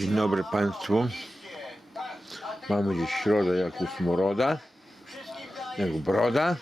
Dzień dobry Państwu. Mamy dziś środę jak u smoroda, jak broda.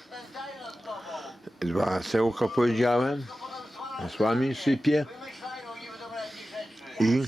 Dwa sełka powiedziałem. Masłami sypie. I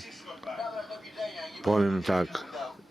powiem tak,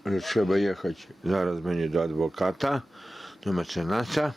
że trzeba jechać, zaraz będzie do adwokata, do mecenasa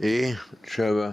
i trzeba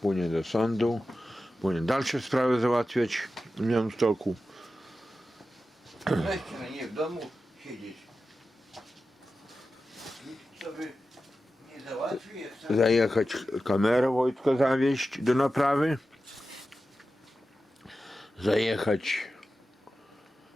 później do sądu, później dalsze sprawy załatwiać w Białymstoku. Weźcie, nie w domu siedzieć. Zajechać kamerę Wojtka zawieźć do naprawy, zajechać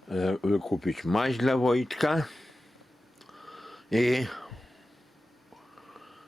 e, wykupić maź dla Wojtka i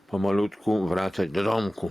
pomalutku wracać do domku.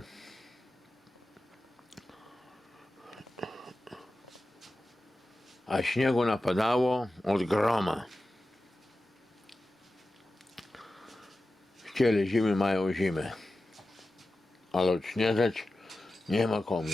A śniegu napadało od groma. Chcieli zimy mają zimę. Ale odśnieżać nie ma komu.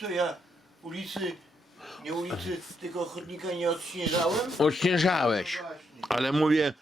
Co ja ulicy, nie ulicy, tylko chodnika nie odśnieżałem? Odśnieżałeś, No ale mówię,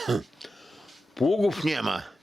pługów nie ma.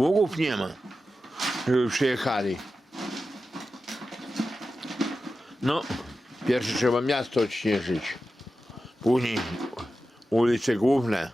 Pługów nie ma, żeby przyjechali. No, pierwsze trzeba miasto odśnieżyć. Później ulice główne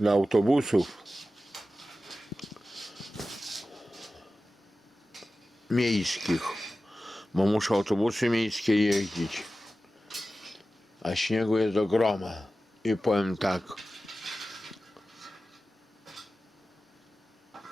dla autobusów. Miejskich, bo muszą autobusy miejskie jeździć a śniegu jest do groma. I powiem tak.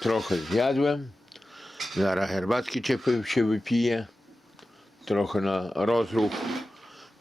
Trochę zjadłem, zaraz herbatki ciepłej się wypije, trochę na rozruch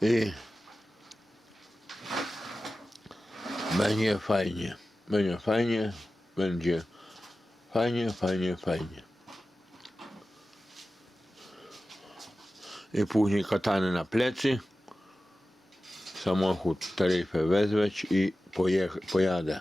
i będzie fajnie. Będzie fajnie, będzie fajnie, fajnie, fajnie. I później katany na plecy samochód taryfę wezwać i pojadę.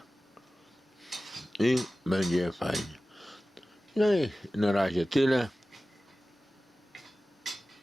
I będzie fajnie. No i na razie tyle.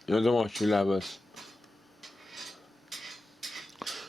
Wiadomości dla Was.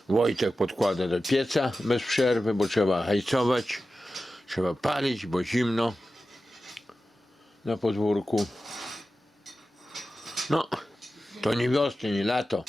Wojtek podkłada do pieca bez przerwy, bo trzeba hajcować, trzeba palić, bo zimno na podwórku. No, to nie wiosna, nie lato.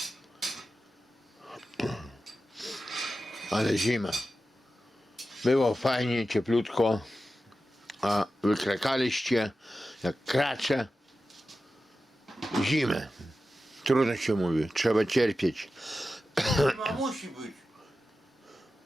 ale zima. Było fajnie, cieplutko, a wykrakaliście jak kracze zimę. Trudno się mówi, trzeba cierpieć. Zima musi być.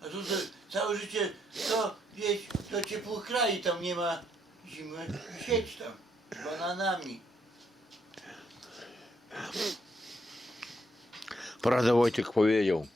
A tu te, całe życie to wieś do ciepłych krajów, tam nie ma zimy. Siedź tam z bananami. Prawda Wojtek powiedział.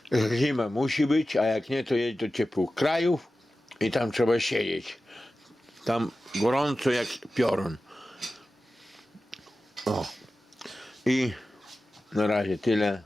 że Zima musi być, a jak nie, to jedź do ciepłych krajów i tam trzeba siedzieć. Tam gorąco jak piorun. O. I na razie tyle.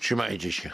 Trzymajcie się.